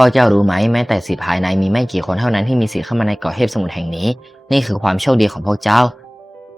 พ่อเจ้ารู้ไหมแม้แต่สิทธิภายในมีไม่กี่คนเท่านั้นที่มีสิทธิ์เข้ามาในเกาะเทพสมุทรแห่งนี้ นี่คือความโชคดีของพวกเจ้า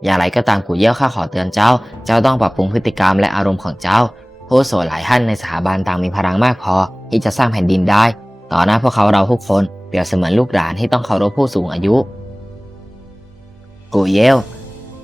อย่างไรก็ตามกูเยี่ยวข้าขอเตือนเจ้า เจ้าต้องปรับปรุงพฤติกรรมและอารมณ์ของเจ้า ผู้โสหลายท่านในสถาบันต่างมีพลังมากพอ ที่จะสร้างแผ่นดินได้ ต่อหน้าพวกเขาเราทุกคนเปรียบเสมือนลูกหลานที่ต้องเคารพผู้สูงอายุ กูเย่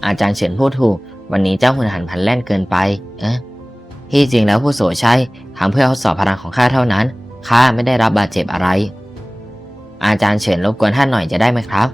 อาจารย์เฉินพูดถูก วันนี้เจ้าหุนหันพันแล่นเกินไป เอ๊ะที่จริงแล้วผู้โสใช่ทำเพื่อทดสอบพลังของข้าเท่านั้น ข้าไม่ได้รับบาดเจ็บอะไร อาจารย์เฉินรบกวนท่านหน่อยจะได้ไหมครับ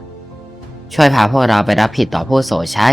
ช่วยพาพวกเราไปรับผิดต่อผู้โสใช่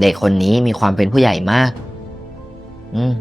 เด็กคนนี้มีความเป็นผู้ใหญ่มาก อืม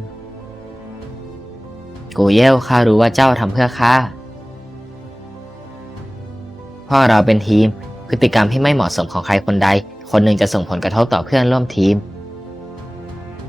กูเย่ข้ารู้ว่าเจ้าทำเพื่อข้าพราะเราเป็นทีม พฤติกรรมที่ไม่เหมาะสมของใครคนใด คนหนึ่งจะส่งผลกระทบต่อเพื่อนร่วมทีม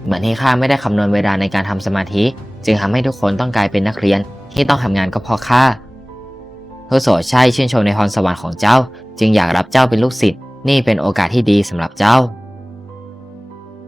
เหมือนที่ข้าไม่ได้คำนวณเวลาในการทำสมาธิ จึงทำให้ทุกคนต้องกลายเป็นนักเรียนที่ต้องทำงานก็พราะข้าทุโสใช่ชื่นชมในพรสวรรค์ของเจ้า จึงอยากรับเจ้าเป็นลูกศิษย์นี่เป็นโอกาสที่ดีสำหรับเจ้า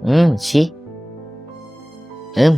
อืมชิอืม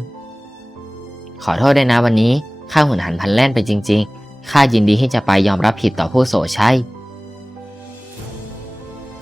ขอโทษด้วยนะวันนี้ข้าหุ่นหันพันแล่นไปจริง ๆ ข้ายินดีที่จะไปยอมรับผิดต่อผู้โสใช่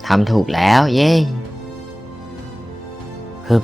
ทำถูกแล้ว เย้ฮึบ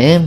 อิม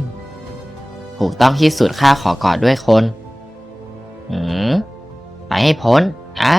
ถูกต้องที่สุดข้าขอกอดด้วยคน อืม ไปให้พ้น อะ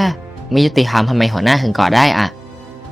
มียุติธรรมทำไมหัวหน้าถึงก่อได้อะ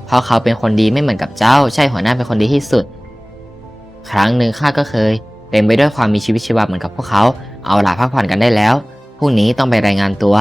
เพราะเขาเป็นคนดีไม่เหมือนกับเจ้า ใช่หัวหน้าเป็นคนดีที่สุด ครั้งหนึ่งข้าก็เคย เต็มไปด้วยความมีชีวิตชีวาเหมือนกับพวกเขา เอาล่ะพักผ่อนกันได้แล้ว พรุ่งนี้ต้องไปรายงานตัว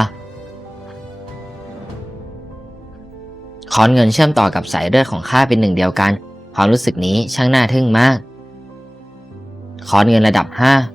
คอนเงินเชื่อมต่อกับสายเลือดของข้าเป็นหนึ่งเดียวกัน ความรู้สึกนี้ช่างน่าทึ่งมาก คอนเงินระดับ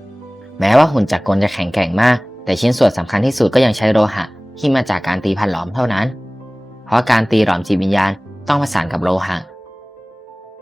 5 แม้ว่าหุ่นจักรกลจะแข็งแกร่งมาก แต่ชิ้นส่วนสำคัญที่สุดก็ยังใช้โลหะที่มาจากการตีพันหลอมเท่านั้น เพราะการตีหลอมจิตวิญญาณต้องผสานกับโลหะ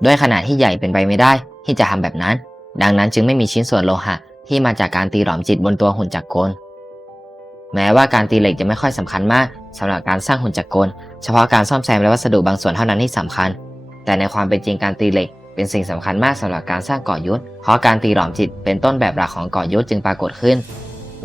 ด้วยขนาดที่ใหญ่เป็นไปไม่ได้ที่จะทำแบบนั้น ดังนั้นจึงไม่มีชิ้นส่วนโลหะที่มาจากการตีหลอมจิตบนตัวหุ่นจักรกล แม้ว่าการตีเหล็กจะไม่ค่อยสำคัญมากสำหรับการสร้างหุ่นจักรกล เฉพาะการซ่อมแซมและวัสดุบางส่วนเท่านั้นที่สำคัญ แต่ในความเป็นจริงการตีเหล็ก เป็นสิ่งสำคัญมากสำหรับการสร้างเกาะยุทธ เพราะการตีหลอมจิตเป็นต้นแบบหลักของเกาะยุทธจึงปรากฏขึ้น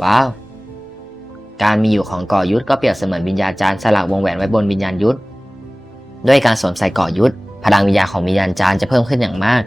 ว้าว การมีอยู่ของเกาะยุทธก็เปรียบเสมือนวิญญาจารย์สลักวงแหวนไว้บนวิญญาณยุทธ ด้วยการสวมใส่เกาะยุทธพลังวิญญาของวิญญาณจารย์จะเพิ่มขึ้นอย่างมาก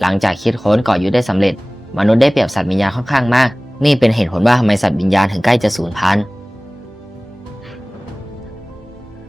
หลังจากคิดค้นเกาะยุทธได้สำเร็จ มนุษย์ได้เปรียบสัตว์วิญญาค่อนข้างมาก นี่เป็นเหตุผลว่าทำไมสัตว์วิญญาณถึงใกล้จะสูญพันธุ์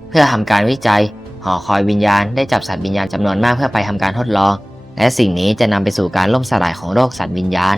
เพื่อทำการวิจัย หอคอยวิญญาณได้จับสัตว์วิญญาณจำนวนมากเพื่อไปทำการทดลอง และสิ่งนี้จะนำไปสู่การล่มสลายของโรคสัตว์วิญญาณ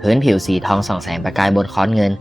พื้นผิวสีทองส่องแสงประกายบนค้อนเงิน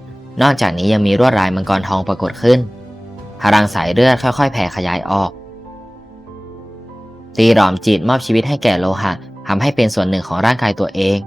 นอกจากนี้ยังมีลวดลายมังกรทองปรากฏขึ้น พลังสายเลือดค่อยๆ แผ่ขยายออก ตีหลอมจิตมอบชีวิตให้แก่โลหะทำให้เป็นส่วนหนึ่งของร่างกายตัวเอง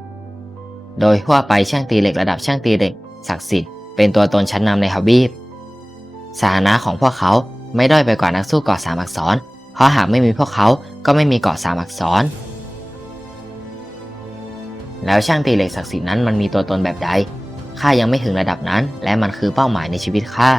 โดยทั่วไปช่างตีเหล็กระดับช่างตีเหล็กศักดิ์สิทธิ์ เป็นตัวตนชั้นนำในทวีปสถานะของพวกเขาไม่ด้อยไปกว่านักสู้เกาะสามอักษร เพราะหากไม่มีพวกเขาก็ไม่มีเกาะสามอักษร แล้วช่างตีเหล็กศักดิ์สิทธิ์นั้นมันมีตัวตนแบบใด ข้ายังไม่ถึงระดับนั้น และมันคือเป้าหมายในชีวิตข้า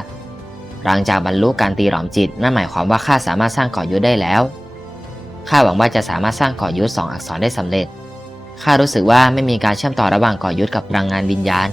หลังจากบรรลุการตีหลอมจิต นั่นหมายความว่าข้าสามารถสร้างเกาะยุทธได้แล้ว ข้าหวังว่าจะสามารถสร้างเกาะยุทธสองอักษรได้สำเร็จ ข้ารู้สึกว่าไม่มีการเชื่อมต่อระหว่างเกาะยุทธกับพลังงานวิญญาณ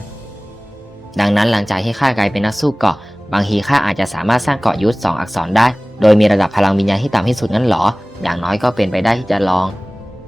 ดังนั้นหลังจากที่ข้ากลายเป็นนักสู้เกาะ บางทีข้าอาจจะสามารถสร้างเกาะยุทธสองอักษรได้ โดยมีระดับพลังวิญญาณที่ต่ำที่สุดงั้นหรอ อย่างน้อยก็เป็นไปได้ที่จะลอง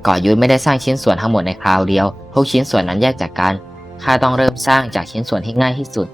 เกาะยุทธไม่ได้สร้างชิ้นส่วนทั้งหมดในคราวเดียว ทุกชิ้นส่วนนั้นแยกจากกันข้าต้องเริ่มสร้างจากชิ้นส่วนที่ง่ายที่สุด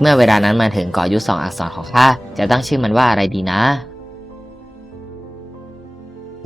เมื่อเวลานั้นมาถึงเกาะยุทธสองอักษรของข้าจะตั้งชื่อมันว่าอะไรดีนะ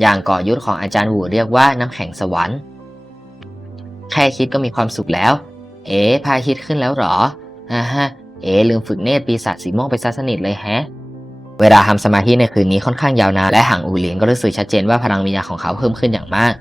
อย่างเกาะยุทธของอาจารย์หูเรียกว่าน้ำแข็งสวรรค์ แค่คิดก็มีความสุขแล้ว เอ๋พาคิดขึ้นแล้วเหรอฮ่าฮะเอ๋ลืมฝึกเนตรปีศาจสีม่วงไปซะสนิทเลยแฮะ เวลาทำสมาธิในคืนนี้ค่อนข้างยาวนานและหางอูเหลียนก็รู้สึกชัดเจนว่าพลังวิญญาณของเขาเพิ่มขึ้นอย่างมาก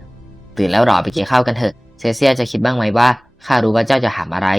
ตื่นแล้วหรอไปกินข้าวกันเถอะ เซเซียจะคิดบ้างไหมว่าข้ารู้ว่าเจ้าจะถามอะไร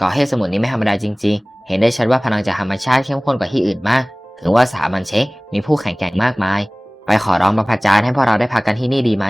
กาะเฮสมุทรนี้ไม่ธรรมดาจริง ๆ เห็นได้ชัดว่าพลังจากธรรมชาติเข้มข้นกว่าที่อื่นมาก ถึงว่าสาบันเช็คมีผู้แข่งแกร่งมากมาย ไปขอร้องบรรพจารย์ให้พวกเราได้พักกันที่นี่ดีไหม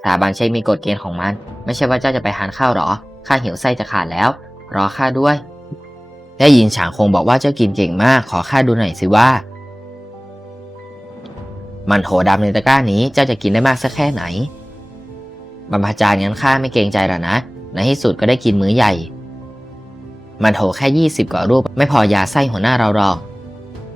สถาบันเช็คมีกฎเกณฑ์ของมัน ไม่ใช่ว่าเจ้าจะไปทานข้าวหรอ ข้าหิวไส้จะขาดแล้ว รอข้าด้วย ได้ยินฉางคงบอกว่าเจ้ากินเก่งมาก ขอข้าดูหน่อยสิว่า มันโถดำในตะกร้านี้เจ้าจะกินได้มากสักแค่ไหนบรรพจารย์งั้นข้าไม่เกรงใจหรอนะ ในที่สุดก็ได้กินมื้อใหญ่ มันโถแค่ยี่สิบกว่ารูป ไม่พอยาไส้หัวหน้าเราหรอก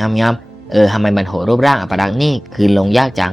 ยำยำเออทำไมมันโถรูปร่างอัปรักษ์นี่คืนลงยากจัง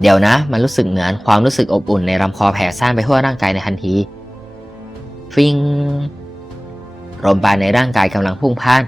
เดี๋ยวนะ มันรู้สึกเหมือนความรู้สึกอบอุ่นในลำคอแผ่ซ่านไปทั่วร่างกายในทันที ฟิงลมปราณในร่างกายกำลังพุ่งพ่าน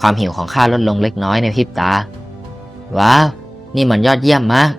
ความหิวของข้าลดลงเล็กน้อยในพริบตา ว้าว นี่มันยอดเยี่ยมมาก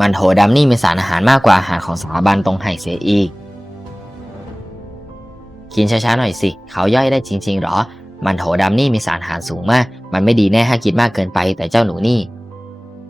มันโถดำนี่มีสารอาหารมากกว่าอาหารของสถาบันตรงไห่เสียอีก กินช้าๆหน่อยสิ เขาย่อยได้จริง ๆ หรอ มันโถดำนี่มีสารอาหารสูงมาก มันไม่ดีแน่ถ้ากินมากเกินไป แต่เจ้าหนูนี่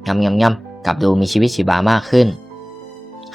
งำงำงำกลับดูมีชีวิตชีวามากขึ้น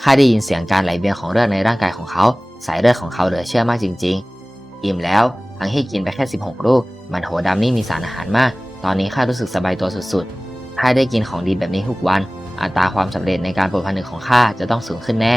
ข้าได้ยินเสียงการไหลเวียนของเลือดในร่างกายของเขา สายเลือดของเขาเหลือเชื่อมากจริง ๆ อิ่มแล้วทั้งที่กินไปแค่ 16 ลูก มันโถดำนี่มีสารอาหารมาก ตอนนี้ข้ารู้สึกสบายตัวสุดๆถ้าได้กินของดีแบบนี้ทุกวัน อัตราความสำเร็จในการปลดผนึกของข้าจะต้องสูงขึ้นแน่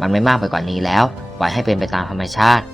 มันไม่มากไปกว่านี้แล้ว ปล่อยให้เป็นไปตามธรรมชาติ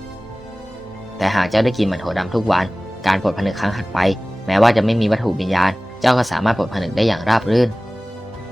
แต่หากเจ้าได้กินมันโถดำทุกวัน การปลดผนึกครั้งถัดไป แม้ว่าจะไม่มีวัตถุวิญญาณ เจ้าก็สามารถปลดผนึกได้อย่างราบรื่น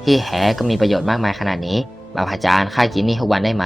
ที่แหก็มีประโยชน์มากมายขนาดนี้บาพาจารย์ข้ากินนี่ทุกวันได้ไหม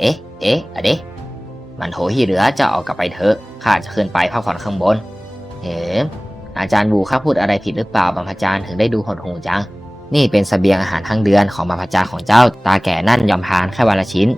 เอ๊ะ เอ๊ะอะเดะมันโถที่เหลือจะเอากลับไปเถอะข้าจะขึ้นไปพักผ่อนข้างบน เอ๋อาจารย์บูข้าพูดอะไรผิดหรือเปล่าบาพาจารย์ถึงได้ดูหดหูจัง นี่เป็นสเสบียงอาหารทั้งเดือนของบาพาจารย์ของเจ้า ตาแก่นั่นยอมทานแค่วันละชิ้น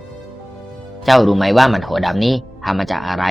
เจ้ารู้ไหมว่ามันโถดำนี่ทำมาจากอะไร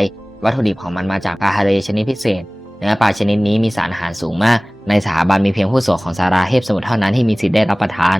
วัตถุดิบของมันมาจากปลาทะเลชนิดพิเศษ เนื้อปลาชนิดนี้มีสารอาหารสูงมาก ในสถาบันมีเพียงผู้สวของสาราเทพสมุทรเท่านั้นที่มีสิทธิ์ได้รับประทาน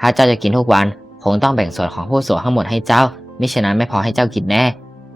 ถ้าเจ้าจะกินทุกวันคงต้องแบ่งส่วนของผู้สวทั้งหมดให้เจ้า มิฉะนั้นไม่พอให้เจ้ากินแน่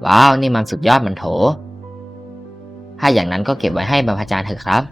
ว้าว นี่มันสุดยอดมันโถ ถ้าอย่างนั้นก็เก็บไว้ให้บรรพจารย์เถอะครับ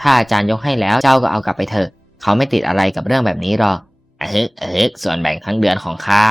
ถ้าอาจารย์ยกให้แล้วเจ้าก็เอากลับไปเถอะ เขาไม่ติดอะไรกับเรื่องแบบนี้หรอกเอ๊ะเอ๊ะส่วนแบ่งทั้งเดือนของข้า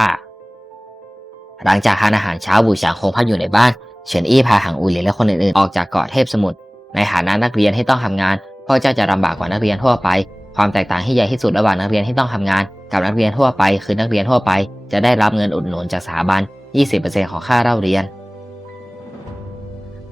หลังจากทานอาหารเช้าบูชาคงพักอยู่ในบ้าน เฉินอี้พาหังอูหลินและคนอื่นๆ ออกจากเกาะเทพสมุทรในฐานะนักเรียนที่ต้องทำงาน พ่อเจ้าจะลำบากกว่านักเรียนทั่วไป ความแตกต่างที่ใหญ่ที่สุดระหว่างนักเรียนที่ต้องทำงาน กับนักเรียนทั่วไปคือนักเรียนทั่วไป จะได้รับเงินอุดหนุนจากสถาบัน 20%ของค่าเล่าเรียน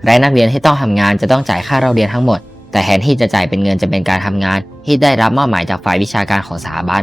และนักเรียนที่ต้องทำงานจะต้องจ่ายค่าเล่าเรียนทั้งหมด แต่แทนที่จะจ่ายเป็นเงินจะเป็นการทำงาน ที่ได้รับมอบหมายจากฝ่ายวิชาการของสถาบัน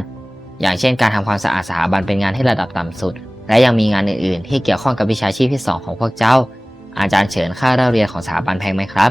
อย่างเช่น การทำความสะอาดสถาบันเป็นงานที่ระดับต่ำสุด และยังมีงานอื่นๆ ที่เกี่ยวข้องกับวิชาชีพที่สองของพวกเจ้า อาจารย์เฉินค่าเล่าเรียนของสถาบันแพงไหมครับ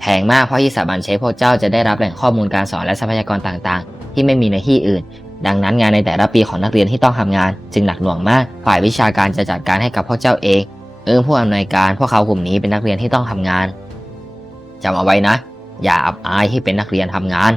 แพงมากเพราะที่สถาบันเชฟพวกเจ้าจะได้รับแหล่งข้อมูลการสอนและทรัพยากรต่างๆ ที่ไม่มีในที่อื่น ดังนั้นงานในแต่ละปีของนักเรียนที่ต้องทำงาน จึงหนักหน่วงมาก ฝ่ายวิชาการจะจัดการให้กับพวกเจ้าเอง เอิงผู้อำนวยการพวกเขากลุ่มนี้เป็นนักเรียนที่ต้องทำงานจำเอาไว้นะ อย่าอับอายที่เป็นนักเรียนทำงาน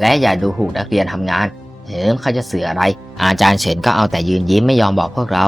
และอย่าดูถูกนักเรียนทำงาน เหิมเขาจะเสืออะไร อาจารย์เฉินก็เอาแต่ยืนยิ้มไม่ยอมบอกพวกเรา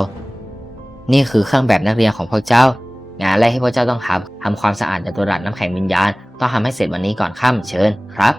นี่คือเครื่องแบบนักเรียนของพวกเจ้า งานแรกที่พวกเจ้าต้องทำทำความสะอาดจัตุรัสน้ำแข็งวิญญาณ ต้องทำให้เสร็จวันนี้ก่อนค่ำเชิญครับ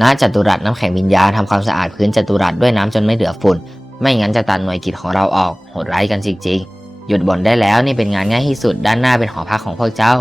ณจัตุรัสน้ำแข็งวิญญาณทำความสะอาดพื้นจัตุรัสด้วยน้ำจนไม่เหลือฝุ่น ไม่งั้นจะตัดหน่วยกิจของเราออกโหดร้ายกันจริงๆ หยุดบ่นได้แล้วนี่เป็นงานง่ายที่สุดด้านหน้าเป็นหอพักของพวกเจ้า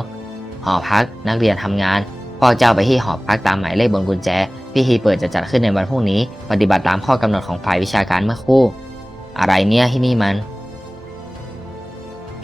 หอพักนักเรียนทำงาน พวกเจ้าไปที่หอพักตามหมายเลขบนกุญแจ พิธีเปิดจะจัดขึ้นในวันพรุ่งนี้ ปฏิบัติตามข้อกำหนดของฝ่ายวิชาการเมื่อคู่ อะไรเนี่ยที่นี่มัน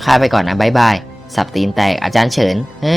ข้าไปก่อนนะบายบาย สับตีนแตกอาจารย์เฉินเฮ้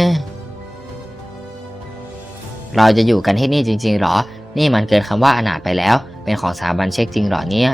เราจะอยู่กันที่นี่จริง ๆหรอ นี่มันเกินคำว่าอนาถไปแล้ว เป็นของสถาบันเช็คจริงหรอเนี่ย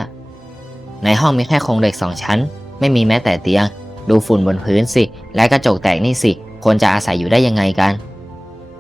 ในห้องมีแค่โครงเหล็กสองชั้น ไม่มีแม้แต่เตียง ดูฝุ่นบนพื้นสิ และกระจกแตกนี่สิ คนจะอาศัยอยู่ได้ยังไงกัน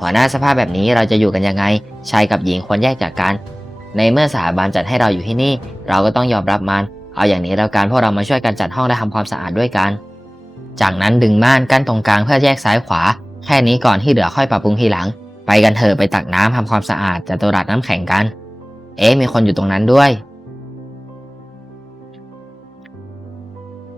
หัวหน้าสภาพแบบนี้เราจะอยู่กันยังไงชายกับหญิงควรแยกจากกัน ในเมื่อสถาบันจัดให้เราอยู่ที่นี่ เราก็ต้องยอมรับมัน เอาอย่างนี้แล้วกันพวกเรามาช่วยกันจัดห้องและทำความสะอาดด้วยกัน จากนั้นดึงม่านกั้นตรงกลางเพื่อแยกซ้ายขวา แค่นี้ก่อนที่เหลือค่อยปรับปรุงทีหลัง ไปกันเถอะไปตักน้ำทำความสะอาดจัตุรัสน้ำแข็งกัน เอ๊ะมีคนอยู่ตรงนั้นด้วย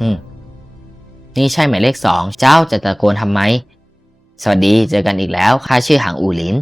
อืมนี่ใช่หมายเลขสองเจ้าจะตะโกนทำไม สวัสดี เจอกันอีกแล้ว ข้าชื่อหางอูหลิน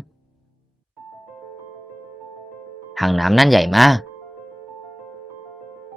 หางน้ำนั่นใหญ่มาก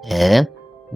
เอ๋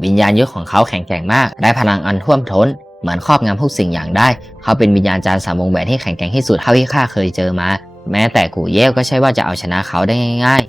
วิญญาณยุทธของเขาแข็งแกร่งมาก ได้พลังอันท่วมท้น เหมือนครอบงำทุกสิ่งอย่างได้ เขาเป็นวิญญาณจารสามวงแหวนที่แข็งแกร่งที่สุดเท่าที่ข้าเคยเจอมา แม้แต่กูเย่ก็ใช่ว่าจะเอาชนะเขาได้ง่าย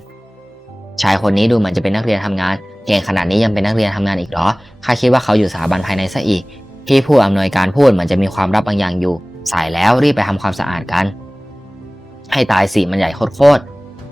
ๆ ชายคนนี้ดูเหมือนจะเป็นนักเรียนทำงาน เก่งขนาดนี้ยังเป็นนักเรียนทำงานอีกเหรอ ข้าคิดว่าเขาอยู่สถาบันภายในซะอีกพี่ผู้อำนวยการพูดเหมือนจะมีความลับบางอย่างอยู่ สายแล้วรีบไปทำความสะอาดกัน ให้ตายสิมันใหญ่โคตร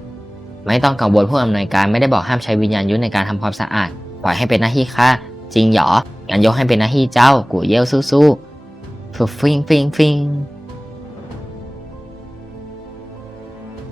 ๆไม่ต้องกังวลผู้อำนวยการไม่ได้บอกห้ามใช้วิญญาณยุทธในการทำความสะอาด ปล่อยให้เป็นหน้าที่ข้าจริงเหรองั้นยกให้เป็นหน้าที่เจ้ากูเย่ยวสู้ๆฟิฟิงฟิงฟิง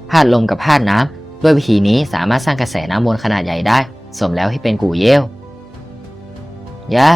พาดลมกับพาดน้ำด้วยวิธีนี้สามารถสร้างกระแสน้ำวนขนาดใหญ่ได้ สมแล้วที่เป็นกูเย่วย่า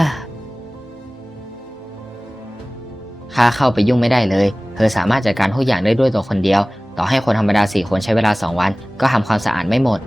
ข้าเข้าไปยุ่งไม่ได้เลย เธอสามารถจัดการทุกอย่างได้ด้วยตัวคนเดียว ต่อให้คนธรรมดาสี่คนใช้เวลาสองวัน ก็ทำความสะอาดไม่หมด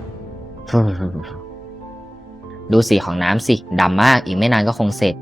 ดูสีของน้ำสิดำมากอีกไม่นานก็คงเสร็จ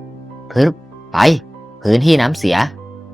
พึบไป พื้นที่น้ำเสีย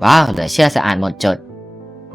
ว้าวเหลือเชื่อสะอาดหมดจด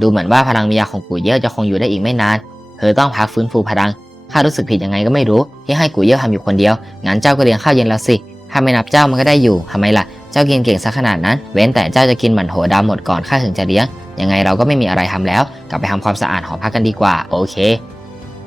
ดูเหมือนว่าพลังวิญญาของกูเย่ยวจะคงอยู่ได้อีกไม่นาน เธอต้องพักฟื้นฟูพลังข้ารู้สึกผิดยังไงก็ไม่รู้ที่ให้กูเย่ยวทำอยู่คนเดียวงั้นเจ้าก็เลี้ยงข้าวเย็นแล้วสิ ถ้าไม่นับเจ้ามันก็ได้อยู่ทำไมล่ะ เจ้ากินเก่งซะขนาดนั้น เว้นแต่เจ้าจะกินหมันโถดำหมดก่อนข้าถึงจะเลี้ยง ยังไงเราก็ไม่มีอะไรทำแล้ว กลับไปทำความสะอาดหอพักกันดีกว่า โอเค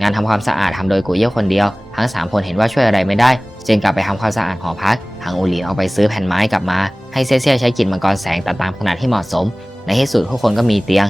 งานทำความสะอาดทำโดยกูเย่ยวคนเดียว ทั้งสามคนเห็นว่าช่วยอะไรไม่ได้ จึงกลับไปทำความสะอาดหอพัก ทางอูหลินเอาไปซื้อแผ่นไม้กลับมา ให้เซี่ยเซ่ใช้กินมังกรแสงตัดตามขนาดที่เหมาะสม ในที่สุดทุกคนก็มีเตียง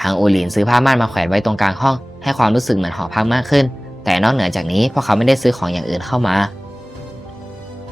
ทางอูหลินซื้อผ้าม่านมาแขวนไว้ตรงกลางห้อง ให้ความรู้สึกเหมือนหอพักมากขึ้น แต่นอกเหนือจากนี้พวกเขาไม่ได้ซื้อของอย่างอื่นเข้ามา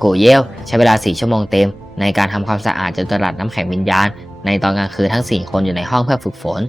โกเย่ยวใช้เวลา 4 ชั่วโมงเต็ม ในการทำความสะอาดจนตลาดน้ำแข็งวิญญาณ ในตอนกลางคืนทั้ง 4 คนอยู่ในห้องเพื่อฝึกฝน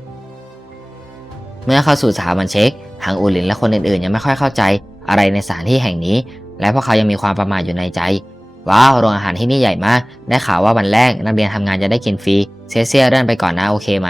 เมื่อเข้าสู่สถาบันเช็คทางอูหลินและคนอื่นๆ ยังไม่ค่อยเข้าใจอะไรในสถานที่แห่งนี้ และพวกเขายังมีความประมาทอยู่ในใจ ว้าวโรงอาหารที่นี่ใหญ่มาก ได้ข่าวว่าวันแรกนักเรียนทำงานจะได้กินฟรีเซียเซียเดินไปก่อนนะโอเคไหม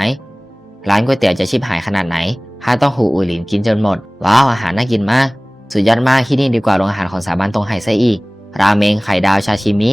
ร้านก๋วยเตี๋ยวจะชิบหายขนาดไหนข้าต้องหูอูหลินกินจนหมด ว้าวอาหารน่ากินมาก สุดยอดมากที่นี่ดีกว่าโรงอาหารของสถาบันตรงไห่ไซอีก ราเมงไข่ดาวชาชิมิ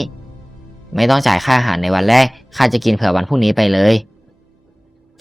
ไม่ต้องจ่ายค่าอาหารในวันแรกข้าจะกินเผื่อวันพรุ่งนี้ไปเลย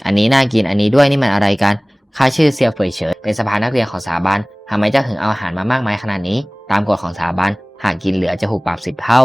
อันนี้น่ากินอันนี้ด้วยนี่มันอะไรกันข้าชื่อเซียเฟยเฉินเป็นสภานักเรียนของสถาบันทำไมเจ้าถึงเอาอาหารมามากมายขนาดนี้ ตามกฎของสถาบันหากกินเหลือจะถูกปรับสิบเท่า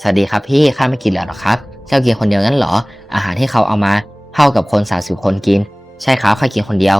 สวัสดีครับพี่ข้าไม่กินเหลือหรอกครับ เจ้ากินคนเดียวงั้นเหรอ อาหารที่เขาเอามาเท่ากับคนสาสิบคนกิน ใช่ครับข้ากินคนเดียว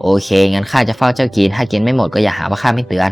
โอเคงั้นข้าจะเฝ้าเจ้ากินถ้ากินไม่หมดก็อย่าหาว่าข้าไม่เตือน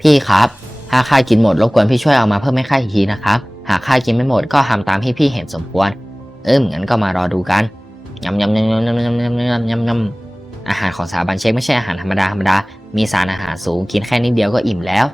พี่ครับถ้าข้ากินหมดรบกวนพี่ช่วยเอามาเพิ่มให้ข้าอีกทีนะครับ หากข้ากินไม่หมดก็ทำตามที่พี่เห็นสมควร เอิ่มงั้นก็มารอดูกันยำยำยำยำยำยำยำยำยำยำอาหารของสถาบันเช็คไม่ใช่อาหารธรรมดาธรรมดา มีสารอาหารสูงกินแค่นิดเดียวก็อิ่มแล้ว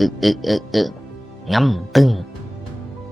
อึอึอึอึกงำตึง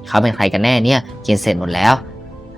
เขาเป็นใครกันแน่เนี่ย กินเสร็จหมดแล้ว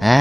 อ่า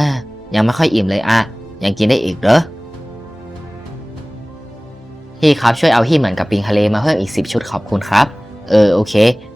ยังไม่ค่อยอิ่มเลยอะยังกินได้อีกเหรอ พี่ครับช่วยเอาที่เหมือนกับปิงทะเลมาเพิ่มอีก 10 ชุดขอบคุณครับ เออโอเค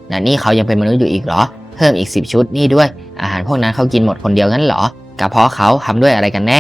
แต่นี่เขายังเป็นมนุษย์อยู่อีกเหรอ เพิ่มอีก 10 ชุดนี่ด้วย อาหารพวกนั้นเขากินหมดคนเดียวงั้นเหรอกระเพาะเขาทำด้วยอะไรกันแน่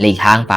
หลีกทางไป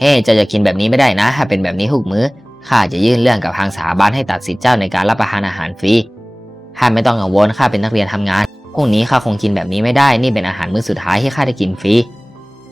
เฮ้จ้าจะกินแบบนี้ไม่ได้นะ ถ้าเป็นแบบนี้ทุกมื้อข้าจะยื่นเรื่องกับทางสถาบันให้ตัดสิทธิ์เจ้าในการรับประทานอาหารฟรีข้าไม่ต้องกังวลข้าเป็นนักเรียนทำงานพรุ่งนี้ข้าคงกินแบบนี้ไม่ได้ นี่เป็นอาหารมื้อสุดท้ายที่ข้าได้กินฟรี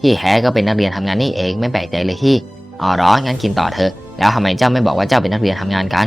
ที่แท้ก็เป็นนักเรียนทำงานนี่เองไม่แปลกใจเลยที่อ๋อหรองั้นกินต่อเถอะแล้วทำไมเจ้าไม่บอกว่าเจ้าเป็นนักเรียนทำงานกัน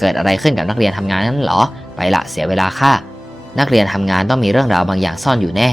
เกิดอะไรขึ้นกับนักเรียนทำงานนั้นหรอ ไปละเสียเวลาข้านักเรียนทำงานต้องมีเรื่องราวบางอย่างซ่อนอยู่แน่